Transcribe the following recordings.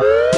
Bye.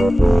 Thank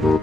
Thank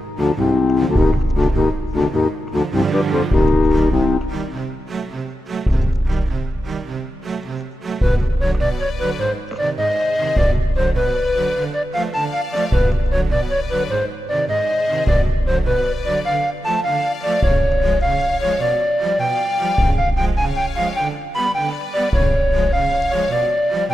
you.